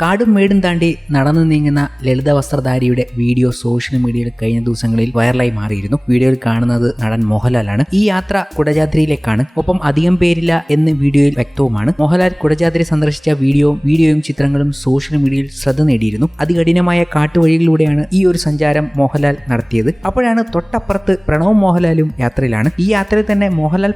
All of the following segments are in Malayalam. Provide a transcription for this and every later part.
കാടും മേടും താണ്ടി നടന്നു നീങ്ങുന്ന ലളിത വസ്ത്രധാരിയുടെ വീഡിയോ സോഷ്യൽ മീഡിയയിൽ കഴിഞ്ഞ ദിവസങ്ങളിൽ വൈറലായി മാറിയിരുന്നു. വീഡിയോയിൽ കാണുന്നത് നടൻ മോഹൻലാലാണ്. ഈ യാത്ര കുടജാദ്രിയിലേക്കാണ്. ഒപ്പം അധികം പേരില്ല എന്ന് വീഡിയോയിൽ വ്യക്തവുമാണ്. മോഹൻലാൽ കുടജാദ്രി സന്ദർശിച്ച വീഡിയോയും വീഡിയോയും ചിത്രങ്ങളും സോഷ്യൽ മീഡിയയിൽ ശ്രദ്ധ നേടിയിരുന്നു. അതികഠിനമായ കാട്ടുവഴികളിലൂടെയാണ് ഈ ഒരു സഞ്ചാരം മോഹൻലാൽ നടത്തിയത്. അപ്പോഴാണ് തൊട്ടപ്പുറത്ത് പ്രണവ് മോഹൻലാലും യാത്രയിലാണ്. ഈ യാത്രയിൽ തന്നെ മോഹൻലാൽ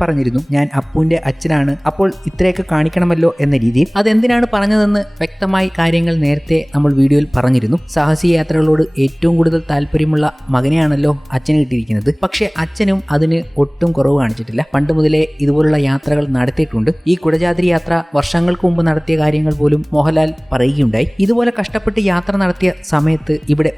പറഞ്ഞിരുന്നു ഞാൻ അപ്പുവിന്റെ അച്ഛനാണ്. അപ്പോൾ ഇത്രയൊക്കെ കാണിക്കണമല്ലോ എന്ന രീതിയിൽ. അതെന്തിനാണ് പറഞ്ഞതെന്ന് വ്യക്തമായി കാര്യങ്ങൾ നേരത്തെ നമ്മൾ വീഡിയോയിൽ പറഞ്ഞിരുന്നു. സാഹസിക യാത്രകളോട് ഏറ്റവും കൂടുതൽ താല്പര്യമുള്ള മകനെയാണല്ലോ അച്ഛന് കിട്ടിയിരിക്കുന്നത്. പക്ഷെ അച്ഛനും അതിന് ഒട്ടും കുറവ് കാണിച്ചിട്ടില്ല. പണ്ട് മുതലേ ഇതുപോലുള്ള യാത്രകൾ നടത്തിയിട്ടുണ്ട്. ഈ കുടജാദ്രി യാത്ര വർഷങ്ങൾക്ക് മുമ്പ് നടത്തിയ കാര്യങ്ങൾ പോലും മോഹൻലാൽ പറയുകയുണ്ടായി. ഇതുപോലെ കഷ്ടപ്പെട്ട് യാത്ര നടത്തിയ സമയത്ത് ഇവിടെ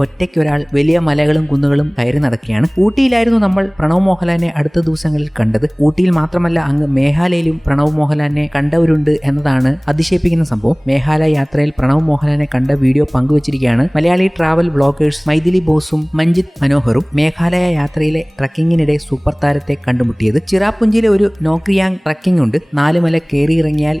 ഒറ്റയ്ക്കൊരാൾ വലിയ മലകളും കുന്നുകളും കയറി നടക്കുകയാണ്. ഊട്ടിയിലായിരുന്നു നമ്മൾ പ്രണവ് മോഹൻലാലിനെ അടുത്ത ദിവസങ്ങളിൽ കണ്ടത്. ഊട്ടിയിൽ മാത്രമല്ല അങ്ങ് മേഘാലയയിലും പ്രണവ് മോഹൻലാലിനെ കണ്ടവരുണ്ട് എന്നതാണ് അതിശയിപ്പിക്കുന്ന സംഭവം. മേഘാലയ യാത്രയിൽ പ്രണവ് മോഹൻലാലിനെ കണ്ട വീഡിയോ പങ്കുവച്ചിരിക്കുകയാണ്. മലയാളി ട്രാവൽ ബ്ലോഗേഴ്സ് മൈഥിലി ബോസും മഞ്ജിത് മനോഹറും മേഘാലയ യാത്രയിലെ ട്രക്കിങ്ങിനിടെ സൂപ്പർ താരത്തെ കണ്ടുമുട്ടിയത്. ചിറാപ്പുഞ്ചിയിലെ ഒരു നോക്രിയാങ് ട്രക്കിംഗ് ഉണ്ട്. നാലുമല കയറിയിറങ്ങിയാൽ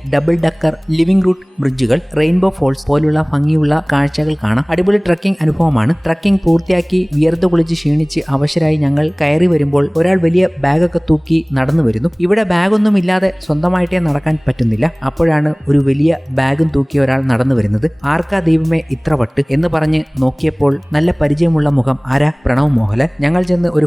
ഡബിൾ ഡക്കർ ലിവിംഗ് റൂട്ട് ബ്രിഡ്ജുകൾ റെയിൻബോ ഫോൾസ് പോലുള്ള ഭംഗിയുള്ള കാഴ്ചകൾ കാണാം. അടിപൊളി ട്രക്കിംഗ് അനുഭവമാണ്. ട്രക്കിംഗ് പൂർത്തിയാക്കി വിയർത്ത് കുളിച്ച് ക്ഷീണിച്ച് അവശരായി ഞങ്ങൾ കയറി വരുമ്പോൾ ഒരാൾ വലിയ ബാഗൊക്കെ തൂക്കി നടന്നു വരുന്നു. ഇവിടെ ബാഗൊന്നും ഇല്ലാതെ സ്വന്തമായിട്ടേ നടക്കാൻ പറ്റുന്നില്ല. അപ്പോഴാണ് ഒരു വലിയ ബാഗും തൂക്കി ഒരാൾ നടന്നു വരുന്നത്. ആർക്കാ ദൈവമേ ഇത്ര വട്ട്? എന്ന് പറഞ്ഞ് നോക്കിയപ്പോൾ നല്ല പരിചയമുള്ള മുഖം ആരാ? പ്രണവ് മോഹൻലാൽ ഞങ്ങൾ ചെന്ന് ഒരു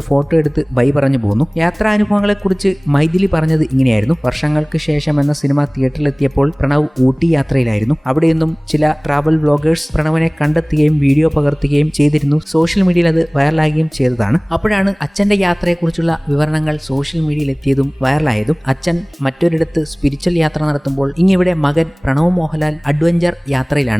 ഫോട്ടോ എടുത്ത് ബൈ പറഞ്ഞു പോന്നു. യാത്രാനുഭവങ്ങളെക്കുറിച്ച് മൈഥിലി പറഞ്ഞത് ഇങ്ങനെയായിരുന്നു. വർഷങ്ങൾക്ക് ശേഷം എന്ന സിനിമ തിയേറ്ററിലെത്തിയപ്പോൾ പ്രണവ് ഊട്ടി യാത്രയിലായിരുന്നു. അവിടെ നിന്നും ചില ട്രാവൽ വ്ളോഗേഴ്സ് പ്രണവനെ കണ്ടെത്തുകയും വീഡിയോ പകർത്തുകയും ചെയ്തിരുന്നു. സോഷ്യൽ മീഡിയയിൽ അത് വൈറലാകുകയും ചെയ്തതാണ്. അപ്പോഴാണ് അച്ഛന്റെ യാത്രയെക്കുറിച്ചുള്ള വിവരണങ്ങൾ സോഷ്യൽ മീഡിയയിൽ എത്തിയതും വൈറലായതും. അച്ഛൻ മറ്റൊരിടത്ത് സ്പിരിച്വൽ യാത്ര നടത്തുമ്പോൾ ഇങ്ങിവിടെ മകൻ പ്രണവ് മോഹൻലാൽ അഡ്വഞ്ചർ യാത്രയിലാണ്.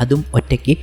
അതും ഒറ്റയ്ക്ക്